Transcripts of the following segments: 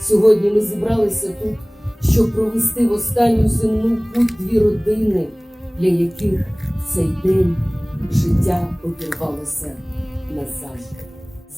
Сьогодні ми зібралися тут, щоб провести в останню земну путь дві родини, для яких цей день життя обірвалося назавжди.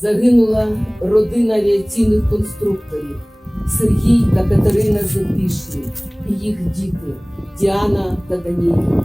Загинула родина авіаційних конструкторів Сергій та Катерина Запішні і їх діти Діана та Даніїл.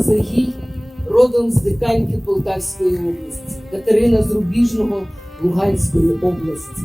Сергій родом з Диканьки Полтавської області, Катерина з Рубіжного Луганської області.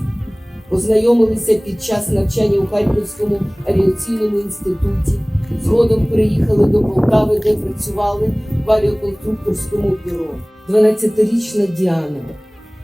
Познайомилися під час навчання у Харківському авіаційному інституті. Згодом переїхали до Полтави, де працювали в авіаконструкторському бюро. 12-річна Діана,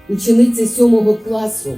учениця 7 класу,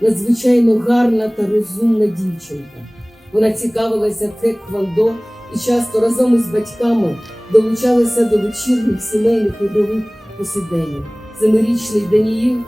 надзвичайно гарна та розумна дівчинка. Вона цікавилася тхек-квондо і часто разом із батьками долучалася до вечірніх сімейних ігрових посідень. Семирічний Даніїл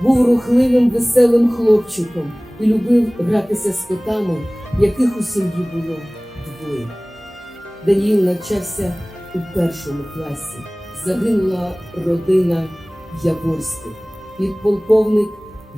був рухливим, веселим хлопчиком і любив гратися з котами, яких у сім'ї було двоє. Даніїл навчався у першому класі. Загинула родина Яворських. Підполковник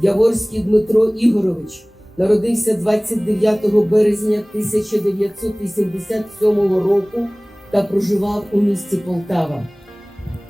Яворський Дмитро Ігорович народився 29 березня 1987 року та проживав у місті Полтава.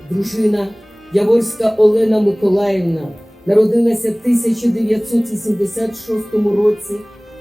Дружина Яворська Олена Миколаївна народилася в 1986 році,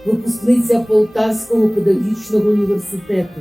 випускниця Полтавського педагогічного університету.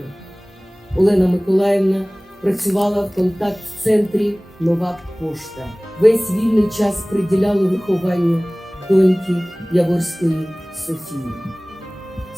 Олена Миколаївна працювала в контакт-центрі Нова пошта. Весь вільний час приділяли вихованню доньки Яворської Софії.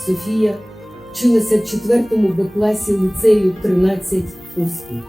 Софія вчилася в 4 Б класі ліцею 13 успіх.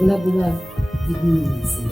Вона була відмінницею,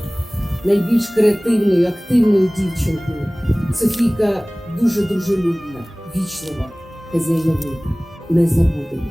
найбільш креативною, активною дівчинкою. Софійка дуже дружелюбна, вічлива, хазяйновита, не забудемо,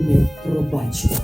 не пробачимо.